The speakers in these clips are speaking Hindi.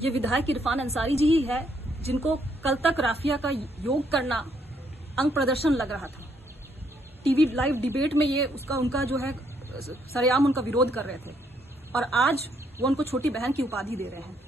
ये विधायक इरफान अंसारी जी ही है, जिनको कल तक राफिया का योग करना अंग प्रदर्शन लग रहा था। टीवी लाइव डिबेट में ये उसका, उनका जो है, सरेआम उनका विरोध कर रहे थे। और आज वो उनको छोटी बहन की उपाधि दे रहे हैं।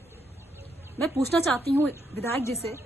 मैं पूछना चाहती हूँ विधायक जी से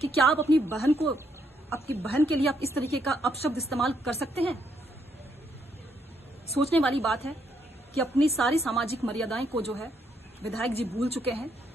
कि क्या आप अपनी बहन को, आपकी बहन के लिए आप इस तरीके का अपशब्द इस्तेमाल कर सकते हैं? सोचने वाली बात है कि अपनी सारी सामाजिक मर्यादाएँ को जो है, विधायक जी भूल चुके हैं।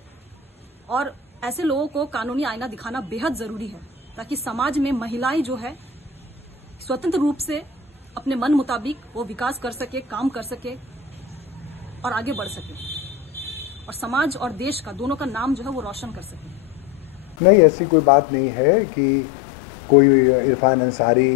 और ऐसे लोगों को कानूनी आईना दिखाना बेहद ज़रूरी है, ताकि समाज में महिलाएँ जो है, स्वतंत्र रूप से अपने मन मुताबिक वो विकास कर सके, काम कर सके और आगे बढ़ सके। और समाज और देश का, दोनों का नाम जो है वो रोशन कर सके। नहीं, ऐसी कोई बात नहीं है कि कोई इरफान अंसारी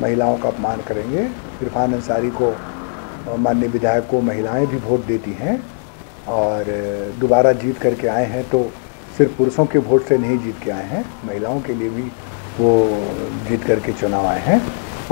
महिलाओं का अपमान करेंगे। इरफान अंसारी को माननीय विधायक को महिलाएँ भी वोट देती हैं और दोबारा जीत करके आए हैं तो सिर्फ़ पुरुषों के वोट से नहीं जीत के आए हैं, महिलाओं के लिए भी वो जीत करके चुनाव आए हैं।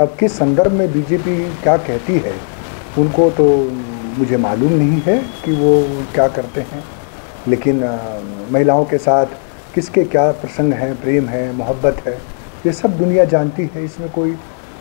अब किस संदर्भ में बीजेपी क्या कहती है, उनको तो मुझे मालूम नहीं है कि वो क्या करते हैं। लेकिन महिलाओं के साथ किसके क्या प्रसंग हैं, प्रेम है, मोहब्बत है, ये सब दुनिया जानती है। इसमें कोई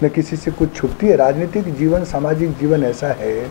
न किसी से कुछ छुपती है। राजनीतिक जीवन, सामाजिक जीवन ऐसा है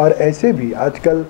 और ऐसे भी आजकल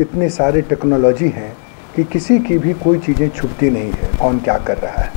इतने सारे टेक्नोलॉजी हैं कि किसी की भी कोई चीज़ें छुपती नहीं है। कौन क्या कर रहा है?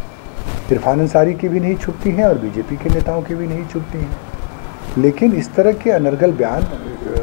इरफान अंसारी की भी नहीं छुपती हैं और बीजेपी के नेताओं की भी नहीं छुपती हैं। लेकिन इस तरह के अनर्गल बयान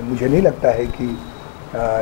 मुझे नहीं लगता है कि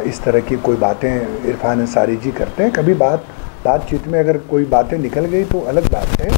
इस तरह की कोई बातें इरफान अंसारी जी करते हैं। कभी बात, बातचीत में अगर कोई बातें निकल गई तो अलग बात है,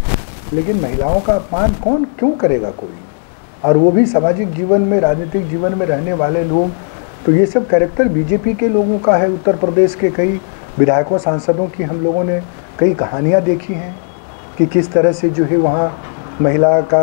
लेकिन महिलाओं का अपमान कौन, क्यों करेगा कोई? और वो भी सामाजिक जीवन में, राजनीतिक जीवन में रहने वाले लोग तो ये सब कैरेक्टर बीजेपी के लोगों का है, उत्तर प्रदेश के कई विधायकों, सांसदों की हम लोगों ने कई कहानियाँ देखी हैं कि किस तरह से जो है वहाँ महिला का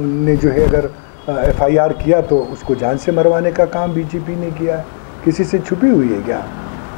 ने जो है अगर एफआईआर किया तो उसको जान से मरवाने का काम बीजेपी ने किया। किसी से छुपी हुई है क्या?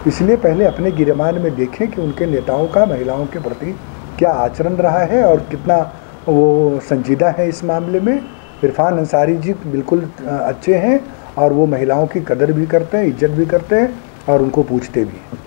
इसलिए पहले अपने गिरमान में देखें कि उनके नेताओं का, महिलाओं के प्रति क्या आचरण रहा है और कितना वो संजीदा है इस मामले में। इरफान अंसारी जी बिल्कुल अच्छे हैं और वो महिलाओं की कदर भी करते हैं, इज़्ज़त भी करते हैं और उनको पूछते भी हैं।